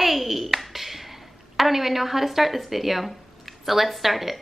right. I don't even know how to start this video. So let's start it.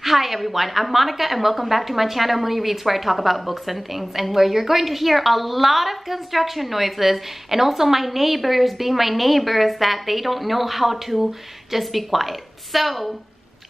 Hi everyone, I'm Monica and welcome back to my channel Mooni Reads where I talk about books and things and where you're going to hear a lot of construction noises and also my neighbors being my neighbors that they don't know how to just be quiet. So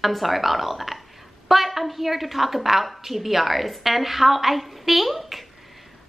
I'm sorry about all that. But I'm here to talk about TBRs and how I think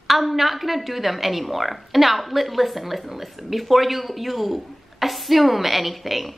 I'm not gonna do them anymore. Now, li listen, listen, listen. Before you, you assume anything.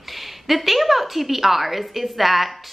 The thing about TBRs is that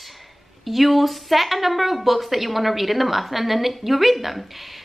you set a number of books that you want to read in the month and then you read them.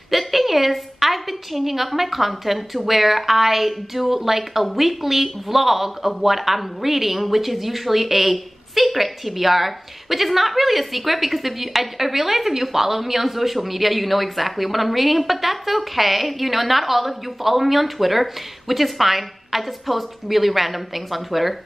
The thing is, I've been changing up my content to where I do like a weekly vlog of what I'm reading, which is usually a secret TBR, which is not really a secret because if you, I, I, realize if you follow me on social media, you know exactly what I'm reading, but that's okay. You know, not all of you follow me on Twitter, which is fine. I just post really random things on Twitter.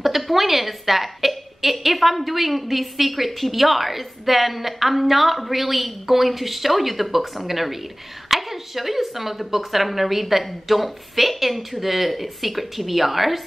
But the point is that if I'm doing these secret TBRs, then I'm not really going to show you the books I'm gonna read. I can show you some of the books that I'm gonna read that don't fit into the secret TBRs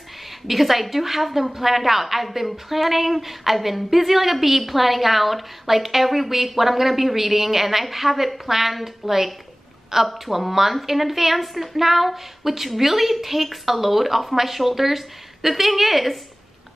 because I do have them planned out. I've been planning, I've been busy like a bee planning out like every week what I'm gonna be reading and I have it planned like up to a month in advance now, which really takes a load off my shoulders. The thing is,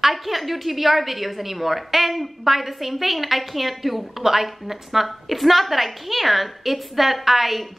I can't do TBR videos anymore. And by the same vein, I can't do, well, I, it's not, it's not that I can't, it's that I,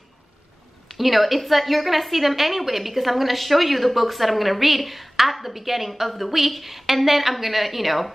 you know, it's that you're gonna see them anyway because I'm gonna show you the books that I'm gonna read at the beginning of the week and then I'm gonna, you know,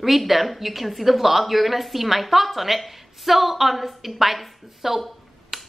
read them. You can see the vlog, you're gonna see my thoughts on it. So on this, by this, so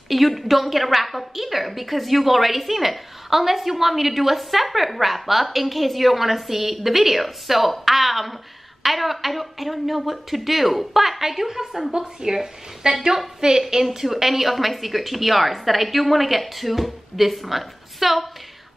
you don't get a wrap up either because you've already seen it unless you want me to do a separate wrap up in case you don't want to see the video so um I don't I don't I don't know what to do. But I do have some books here that don't fit into any of my secret TBRs that I do want to get to this month. So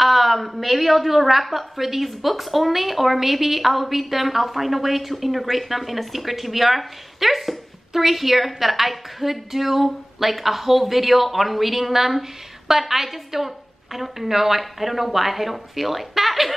um, maybe I'll do a wrap up for these books only or maybe I'll read them I'll find a way to integrate them in a secret TBR there's three here that I could do like a whole video on reading them but I just don't I don't know I, I don't know why I don't feel like that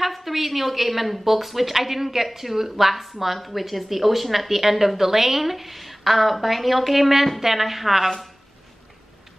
have three Neil Gaiman books which I didn't get to last month which is The Ocean at the End of the Lane uh, by Neil Gaiman then I have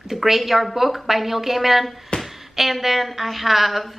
The Graveyard Book by Neil Gaiman and then I have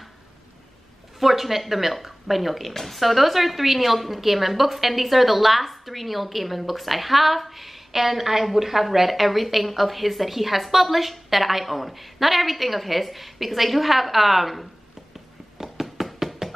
Fortunately the Milk by Neil Gaiman. So those are three Neil Gaiman books and these are the last three Neil Gaiman books I have and I would have read everything of his that he has published that I own. Not everything of his because I do have, um,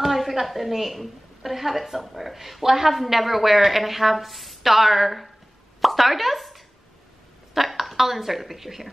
oh I forgot the name, but I have it somewhere. Well I have Neverwhere and I have Star, Stardust? Star, I'll insert the picture here.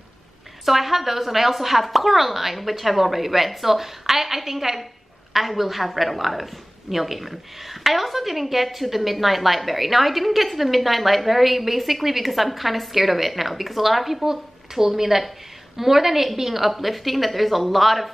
So I have those and I also have Coraline which I've already read. So I, I think I I will have read a lot of Neil Gaiman. I also didn't get to the Midnight Library. Now I didn't get to the Midnight Library basically because I'm kind of scared of it now because a lot of people told me that more than it being uplifting that there's a lot of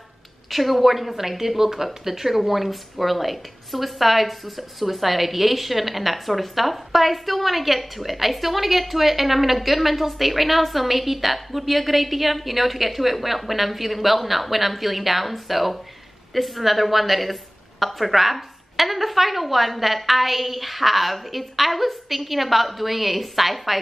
trigger warnings and I did look up the trigger warnings for like suicide, su suicide ideation and that sort of stuff. But I still want to get to it. I still want to get to it and I'm in a good mental state right now so maybe that would be a good idea, you know, to get to it when, when I'm feeling well, not when I'm feeling down. So this is another one that is up for grabs. And then the final one that I have is I was thinking about doing a sci-fi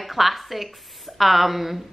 classics um,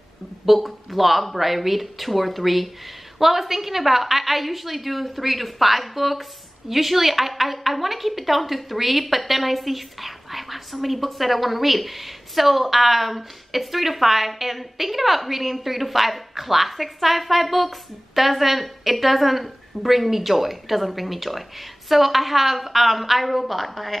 book vlog where I read two or three. Well, I was thinking about, I, I usually do three to five books. Usually I, I, I want to keep it down to three, but then I see, I have so many books that I want to read. So um, it's three to five and thinking about reading three to five classic sci-fi books doesn't, it doesn't bring me joy. It doesn't bring me joy. So I have um, I, Robot by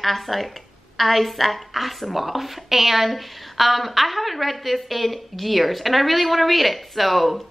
Isaac, Isaac Asimov. And um, I haven't read this in years and I really want to read it. So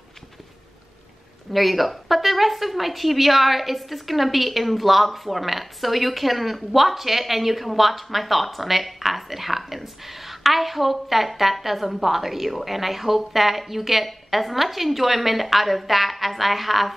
there you go. But the rest of my TBR is just gonna be in vlog format. So you can watch it and you can watch my thoughts on it as it happens. I hope that that doesn't bother you and I hope that you get as much enjoyment out of that as I have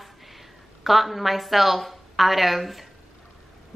gotten myself out of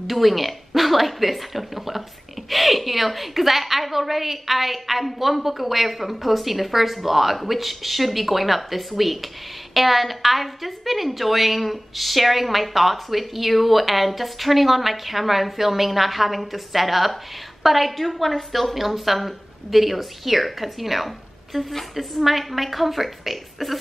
doing it like this i don't know what i'm saying you know because i've already i i'm one book away from posting the first vlog which should be going up this week and I've just been enjoying sharing my thoughts with you and just turning on my camera and filming, not having to set up. But I do want to still film some videos here because, you know, this is this is my my comfort space. This is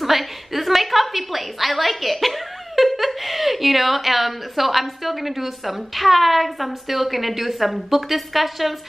my this is my comfy place. I like it. you know, um so I'm still to do some tags. I'm still to do some book discussions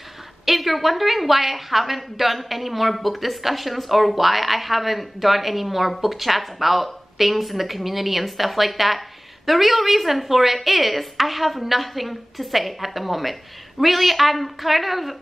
if you're wondering why I haven't done any more book discussions or why I haven't done any more book chats about things in the community and stuff like that, the real reason for it is I have nothing to say at the moment. Really, I'm kind of,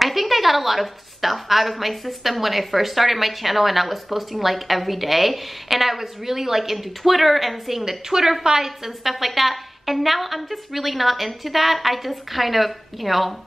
I think I got a lot of stuff out of my system when I first started my channel and I was posting like every day. And I was really like into Twitter and seeing the Twitter fights and stuff like that. And now I'm just really not into that. I just kind of, you know,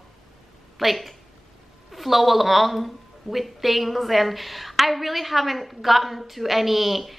like flow along with things and I really haven't gotten to any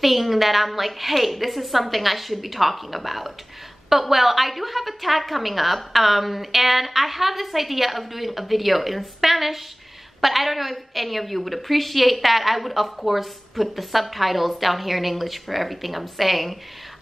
thing that I'm like, hey, this is something I should be talking about. But well, I do have a tag coming up um, and I have this idea of doing a video in Spanish but I don't know if any of you would appreciate that. I would of course put the subtitles down here in English for everything I'm saying.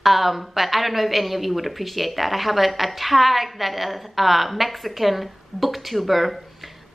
Um, but I don't know if any of you would appreciate that. I have a, a tag that a, a Mexican booktuber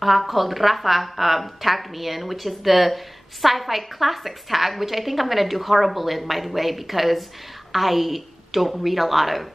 uh, called Rafa um, tagged me in, which is the sci-fi classics tag, which I think I'm gonna do horrible in, by the way, because I don't read a lot of,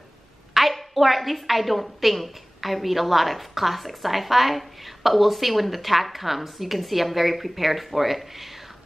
I or at least I don't think I read a lot of classic sci-fi, but we'll see when the tag comes. You can see I'm very prepared for it.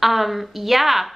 Um, yeah,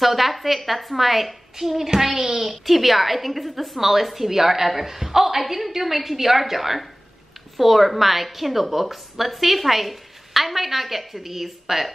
so that's it. That's my teeny tiny TBR. I think this is the smallest TBR ever. Oh, I didn't do my TBR jar for my Kindle books. Let's see if I, I might not get to these, but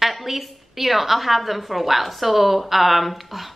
at least, you know, I'll have them for a while. So, um, oh,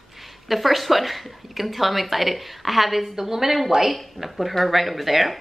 the first one, you can tell I'm excited. I have is The Woman in White. I'm gonna put her right over there.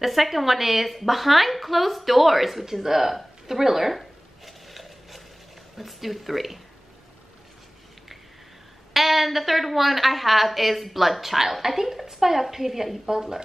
The second one is Behind Closed Doors, which is a thriller. Let's do three. The third one I have is Bloodchild. I think that's by Octavia E. Butler.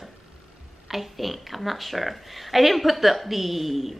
I think, I'm not sure. I didn't put the, the,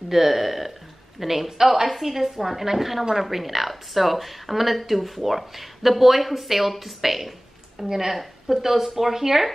the, the names. Oh, I see this one and I kind of want to bring it out. So I'm going to do four. The Boy Who Sailed to Spain. I'm going to put those four here.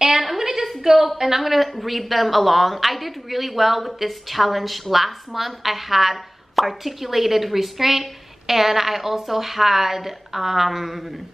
And I'm gonna just go and I'm gonna read them along. I did really well with this challenge last month. I had articulated restraint and I also had um,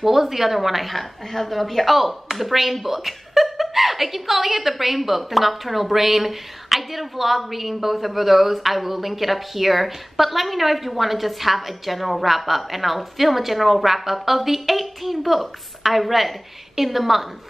what was the other one I had? I have them up here. Oh, the brain book. I keep calling it the brain book, the nocturnal brain. I did a vlog reading both of those. I will link it up here. But let me know if you want to just have a general wrap up and I'll film a general wrap up of the 18 books I read in the month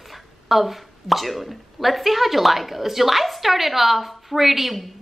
of June. Let's see how July goes. July started off pretty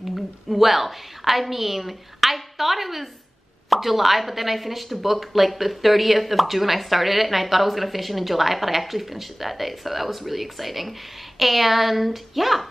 well. I mean, I thought it was July, but then I finished the book like the 30th of June. I started it and I thought I was gonna finish it in July, but I actually finished it that day. So that was really exciting. And yeah,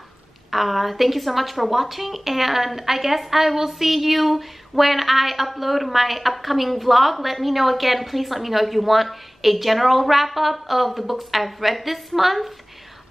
uh, thank you so much for watching. And I guess I will see you when I upload my upcoming vlog. Let me know again, please let me know if you want a general wrap up of the books I've read this month.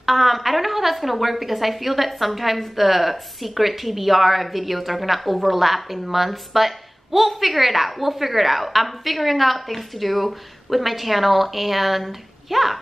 Um, I don't know how that's gonna work because I feel that sometimes the secret TBR videos are gonna overlap in months, but we'll figure it out. We'll figure it out. I'm figuring out things to do with my channel and yeah,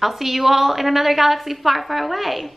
I'll see you all in another galaxy far, far away.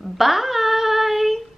Bye.